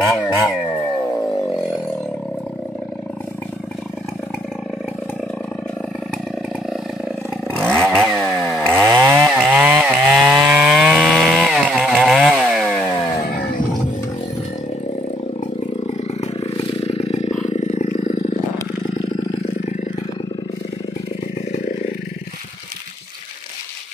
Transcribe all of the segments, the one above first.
Oh, oh, oh.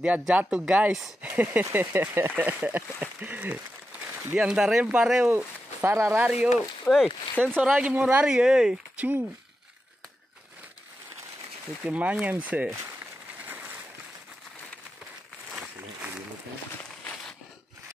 Dia jatuh guys. Dia anda rempar eu. Sararari. Ei, sensor lagi mau lari eh. Cu. Itu manyam se.